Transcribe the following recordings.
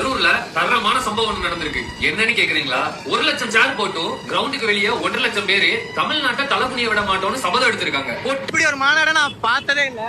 கரூர்ல தரமான சம்பவம் நடந்திருக்கு. என்னன்னு கேக்குறீங்களா? ஒரு லட்சம் சேர் போட்டும் கிரவுண்டுக்கு வெளியே ஒன்றரை லட்சம் பேரு தமிழ்நாட்டை தலைகுனிய விட மாட்டோம்னு சபதம் எடுத்திருக்காங்க. இப்படி ஒரு மாநாட நான் பார்த்ததே இல்ல.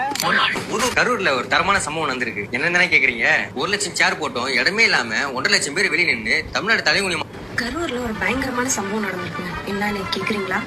ஒரு கரூர்ல ஒரு தரமான சம்பவம் நடந்திருக்கு. என்னன்னு கேக்குறீங்க? ஒரு லட்சம் சேர் போட்டோம் இடமே இல்லாம ஒன்றரை லட்சம் பேர் வெளியே நின்று தமிழ்நாடு தலைகுனி கரூர்ல ஒரு பயங்கரமான சம்பவம் நடந்திருக்குங்க என்னன்னு கேக்குறீங்களா?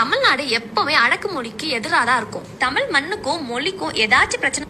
தமிழ்நாடு எப்பவுமே அடக்குமொழிக்கு எதிராக தான் இருக்கும். தமிழ் மண்ணுக்கும் மொழிக்கும் ஏதாச்சும் பிரச்சனை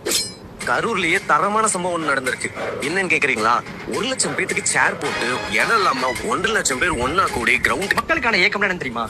கரூர்லயே தரமான சம்பவம் ஒன்று நடந்திருக்கு. என்னன்னு கேக்குறீங்களா? ஒரு லட்சம் பேத்துக்கு சேர் போட்டு இடம் இல்லாம ஒன்றரை லட்சம் பேர் ஒன்னா கூடி கிரவுண்ட் மக்களுக்கான இயக்கம் என்னன்னு தெரியுமா?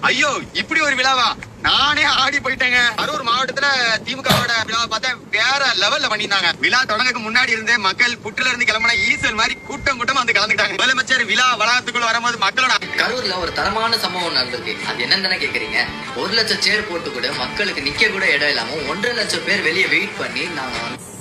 ஐயோ இப்படி ஒரு விழாவா? நானே ஆடி போயிட்டேங்க. கரூர் மாவட்டத்துல திமுகவோட விழாவை பார்த்தா வேற லெவல்ல பண்ணிருந்தாங்க விழா தொடங்கக்கு முன்னாடி இருந்தே மக்கள் புற்றுல இருந்து கிளம்பின ஈசல் மாதிரி கூட்டம் கூட்டம் வந்து கலந்துட்டாங்க முதலமைச்சர் விழா வளாகத்துக்குள்ள வரும்போது மக்களோட கரூர்ல ஒரு தரமான சம்பவம் நடந்திருக்கு. அது என்னன்னு கேக்குறீங்க? ஒரு லட்சம் சேர் போட்டு கூட மக்களுக்கு நிக்க கூட இடம் இல்லாம ஒன்றரை லட்சம் பேர் வெளியே வெயிட் பண்ணி நாங்க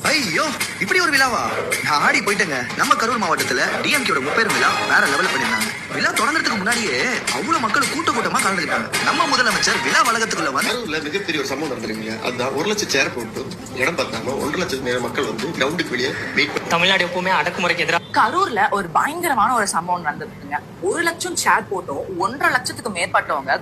ஐயோ இப்படி ஒரு விழாவா? நான் ஆடி போயிட்டேங்க. நம்ம கரூர் மாவட்டத்துல டிஎம்கேட முப்பெரும் விழா வேற லெவல்ல பண்ணிருந்தாங்க விழா தொடங்குறதுக்கு முன்னாடியே அவ்வளவு மக்கள் கூட்ட கூட்டமா கலந்துருக்காங்க நம்ம முதலமைச்சர் விழா வளாகத்துக்குள்ள வந்து கரூர்ல மிகப்பெரிய ஒரு சம்பவம் நடந்திருக்குங்க அதுதான் ஒரு லட்சம் சேர் போட்டு இடம் பார்த்தாம ஒன்றரை லட்சம் மக்கள் வந்து கிரவுண்டுக்கு வெளியே வெயிட் தமிழ்நாடு எப்பவுமே அடக்குமுறைக்கு எதிராக கரூர்ல ஒரு பயங்கரமான ஒரு சம்பவம் நடந்திருக்குங்க. ஒரு லட்சம் சேர் போட்டோம். ஒன்றரை லட்சத்துக்கு மேற்பட்டவங்க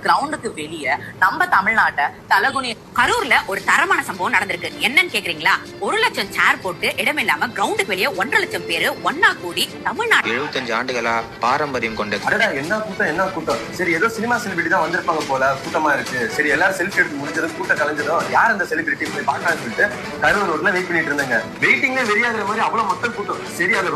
கிரவுண்டுக்கு வெளியே நம்ம தமிழ்நாட்டை தலகுனி கரூர்ல ஒரு தரமான சம்பவம் நடந்திருக்கு. என்னன்னு கேக்குறீங்களா? ஒரு லட்சம் சேர் போட்டு இடமில்லாம கிரவுண்டுக்கு வெளியே ஒன்றரை லட்சம் பேரு ஒன்னா கூடி தமிழ்நாடு எழுபத்தஞ்சு ஆண்டுகளா பாரம்பரியம் கொண்ட என்ன கூட்டம் என்ன கூட்டம்? சரி ஏதோ சினிமா செலிபிரிட்டி தான் வந்திருப்பாங்க போல கூட்டமா இருக்கு. சரி எல்லாரும் செல்ஃபி எடுத்து முடிஞ்சதும் கூட்டம் கலைஞ்சதும் யார் அந்த செலிபிரிட்டி போய் பார்க்கலாம்னு சொல்லிட்டு கரூர் ரோட்ல வெயிட் பண்ணிட்டு இருந்தாங்க. வெயிட்டிங்ல வெறியாகிற மாதிரி அவ்வளவு மக்கள் கூட்டம். சரி அந்த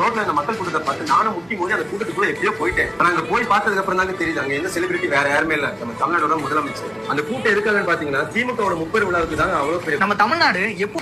ரோட்ல அந்த மக்கள் கூட்டத்தை பார்த்து நானும் முட்டி மோதி அந்த கூட்டத்துக்குள்ள எப்படியோ போயிட்டேன். ஆனா அங்க போய் பார்த்ததுக்கு அப்புறம் தாங்க தெரியுது அங்க எந்த செலிபிரிட்டி வேற யாருமே இல்ல. நம்ம தமிழ்நாடோட முதலமைச்சர். அந்த கூட்டம் இருக்காங்கன்னு பாத்தீங்கன்னா திமுகவோட முப்பெரும் விழாவுக்கு தாங்க அவ்வளவு பெரிய நம்ம தமிழ்நாடு எப்போ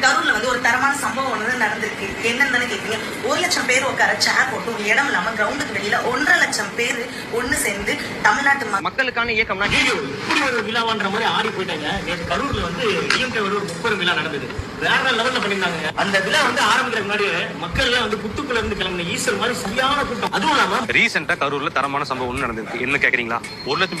கரூர்ல வந்து தரமான சம்பவம் வந்து நடந்திருக்கு. என்னன்னு கேக்குறீங்க ஒரு லட்சம் பேர் உட்கார சேர் போட்டு ஒரு இடம் இல்லாம கிரவுண்டுக்கு வெளியில ஒன்றரை லட்சம் பேர் ஒண்ணு சேர்ந்து தமிழ்நாட்டு மக்கள் மக்களுக்கான இயக்கம்னா இப்படி ஒரு விழாவான்ற மாதிரி ஆடி போயிட்டாங்க. நேற்று கரூர்ல வந்து டிஎம்கே ஒரு முப்பெரும் விழா நடந்தது. வேற லெவல்ல பண்ணிருந்தாங்க அந்த விழா வந்து ஆரம்பிக்கிறதுக்கு முன்னாடி மக்கள் எல்லாம் வந்து புத்துக்குள்ள இருந்து கிளம்பின ஈஸ்வர் மாதிரி சரியான கூட்டம். அதுவும் இல்லாம ரீசெண்டா கரூர்ல தரமான சம்பவம் ஒண்ணு நடந்திருக்கு. என்ன கேக்குறீங்களா? ஒரு லட்சம்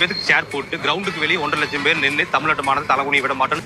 பேத்துக்கு சேர் போட்டு கிரவுண்டுக்கு வெளியே ஒன்றரை லட்சம் பேர் நின்று தமிழ்நாட்டு மாநில தலைகுனி விட மாட்டோம்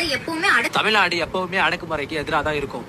தமிழ்நாடு எப்பவுமே தமிழ்நாடு எப்பவுமே அடக்குமுறைக்கு எதிராக தான் இருக்கும்.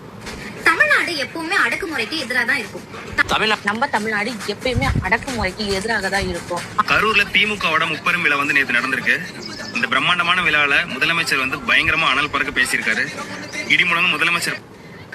தமிழ்நாடு எப்பவுமே அடக்குமுறைக்கு எதிராக தான் இருக்கும். தமிழ்நாடு நம்ம தமிழ்நாடு எப்பயுமே அடக்குமுறைக்கு எதிராக தான் இருக்கும். கரூர்ல திமுகவோட முப்பெரும் விழா வந்து நேற்று நடந்திருக்கு. இந்த பிரம்மாண்டமான விழாவில் முதலமைச்சர் வந்து பயங்கரமா அனல் பறக்க பேசியிருக்காரு. இடி முழங்க முதலமைச்சர்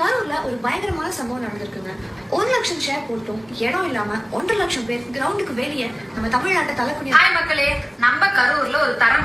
கரூர்ல ஒரு பயங்கரமான சம்பவம் நடந்திருக்குங்க. ஒரு லட்சம் ஷேர் போட்டும் இடம் இல்லாம ஒன்றரை லட்சம் பேர் கிரவுண்டுக்கு வெளியே நம்ம தமிழ்நாட்டை தலைக்குனி ஹாய் மக்களே நம்ம கரூர்ல ஒரு சம்பவம்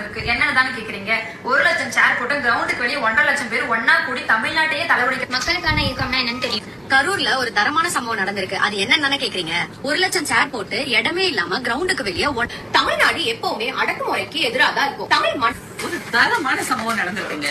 நடந்திருக்கு என்னன்னு தானே கேக்குறீங்க? ஒரு லட்சம் சேர் போட்டு கிரவுண்டுக்கு வெளியே ஒன்றரை லட்சம் பேர் ஒன்னா கூடி தமிழ்நாட்டையே தலைவலிக்க மக்களுக்கான இயக்கம்னா என்னன்னு தெரியும். கரூர்ல ஒரு தரமான சம்பவம் நடந்திருக்கு. அது என்னன்னு தானே கேக்குறீங்க? ஒரு லட்சம் சேர் போட்டு இடமே இல்லாம கிரவுண்டுக்கு வெளியே தமிழ்நாடு எப்பவுமே அடக்குமுறைக்கு எதிராக தான் இருக்கும். தமிழ் ஒரு தரமான சம்பவம் நடந்திருக்குங்க.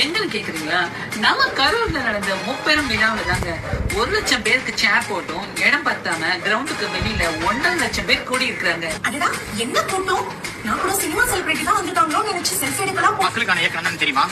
என்னன்னு கேக்குறீங்களா? நம்ம கரூர்ல நடந்த முப்பெரும் விழாவில் தாங்க ஒரு லட்சம் பேருக்கு சேர் போட்டோம் இடம் பத்தாம கிரவுண்டுக்கு வெளியில ஒன்றரை லட்சம் பேர் கூடி இருக்கிறாங்க அடடா என்ன கூட்டம்? நான் கூட சினிமா செலிபிரிட்டி தான் வந்துட்டாங்களோ நினைச்சு செல்ஃபி எடுக்கலாம் மக்களுக்கான இயக்கம் என்னன்னு தெரியுமா?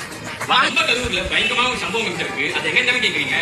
நம்ம கரூர்ல பயங்கரமான ஒரு சம்பவம் நடந்திருக்கு. அது என்னன்னு கேக்குறீங்க.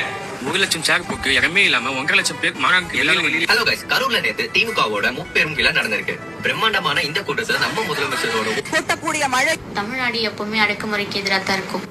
ஒரு லட்சம் சேர் போக்கு இடமே இல்லாம ஒன்றரை லட்சம் பேர் எல்லாரும் ஹலோ கைஸ் கரூர்ல நேத்து திமுகவோட முப்பெரும் விழா நடந்திருக்கு. பிரம்மாண்டமான இந்த கூட்டத்தை நம்ம முதலமைச்சரோட கொட்டக்கூடிய மழை தமிழ்நாடு எப்பவுமே அடக்குமுறைக்கு எதிராக தான் இருக்கும்.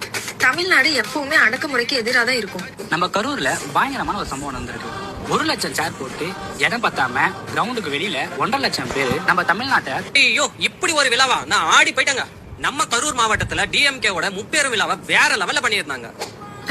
தமிழ்நாடு எப்பவுமே அடக்குமுறைக்கு எதிராக தான் இருக்கும். நம்ம கரூர்ல பயங்கரமான ஒரு சம்பவம் நடந்திருக்கு. ஒரு லட்சம் சேர் போட்டு இடம் பத்தாம கிரவுண்டுக்கு வெளியில ஒன்றரை லட்சம் பேர் நம்ம தமிழ்நாட்டை ஐயோ இப்படி ஒரு விழாவா? நான் ஆடி போயிட்டேங்க. நம்ம கரூர் மாவட்டத்துல டிஎம்கேவோட முப்பேரும் விழாவை வேற லெவல்ல பண்ணியிருந்தாங்க.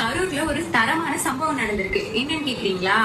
கரூர்ல ஒரு தரமான சம்பவம் நடந்திருக்கு. என்னன்னு கேக்குறீங்களா?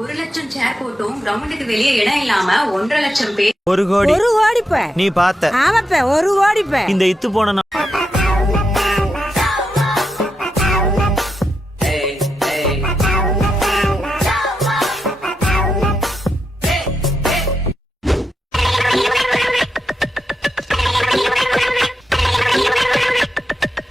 ஒரு லட்சம் சேர் போட்டும் கிரவுண்டுக்கு வெளியே இடம் இல்லாம ஒன்றரை லட்சம் பேர் ஒரு கோடி. ஒரு ஓடிப்ப நீ பார்த்த. ஆமாப்ப ஒரு ஓடிப்ப இந்த இத்து போன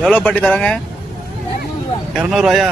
எவ்வளவு பாட்டி தராங்க? இருநூறுவாயா?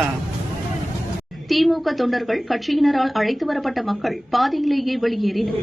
திமுக தொண்டர்கள் கட்சியினரால் அழைத்து வரப்பட்ட மக்கள் பாதியிலேயே வெளியேறினர்.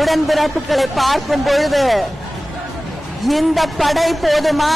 உடன்பிறப்புகளை பார்க்கும் பொழுது இந்த படை போதுமா?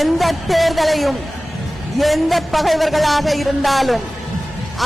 எந்த தேர்தலையும் எந்த பகைவர்களாக இருந்தாலும்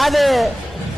அது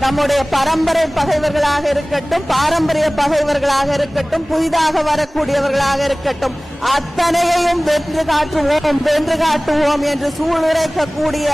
நம்முடைய பரம்பரை பகைவர்களாக இருக்கட்டும் பாரம்பரிய பகைவர்களாக இருக்கட்டும் புதிதாக வரக்கூடியவர்களாக இருக்கட்டும் அத்தனையையும் வென்று காட்டுவோம் வென்று காட்டுவோம் என்று சூளுரைக்கக்கூடிய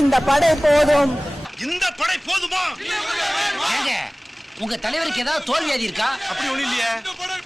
இந்த படை போதும். இந்த படை போதுமா? உங்க தலைவருக்கு ஏதாவது தோல்வியாதி இருக்கா? அப்படி ஒண்ணு இல்லையே.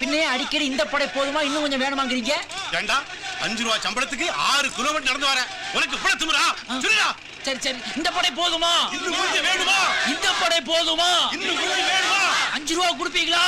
பின்னே அடிக்கடி இந்த படை போதுமா? இன்னும் கொஞ்சம் வேணுமாங்கிறீங்க ஏண்டா? அஞ்சு ரூபா சம்பளத்துக்கு ஆறு கிலோமீட்டர் நடந்து வர உனக்கு திமிரா? சொல்லுடா. சரி சரி. இந்த படை போதுமா? இன்னும் கொஞ்சம் வேணுமா? இந்த படை போதுமா? இன்னும் கொஞ்சம் வேணுமா? அஞ்சு ரூபா கொடுப்பீங்களா?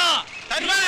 தருவேன்.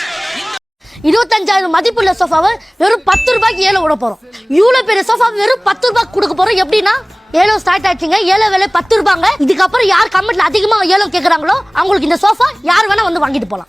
இருபத்தஞ்சாயிரம் மதிப்புள்ள சோஃபாவை வெறும் பத்து ரூபாய்க்கு ஏழை விட போறோம். இவ்வளவு பெரிய சோஃபா வெறும் பத்து ரூபாய்க்கு கொடுக்க போறோம். எப்படின்னா ஏலோ ஸ்டார்ட் ஆச்சுங்க. ஏழோ விலை பத்து ரூபாங்க. இதுக்கப்புறம் யார் கமெண்ட்ல அதிகமாக ஏலோ கேட்குறாங்களோ அவங்களுக்கு இந்த சோஃபா யார் வேணா வந்து வாங்கிட்டு போகலாம்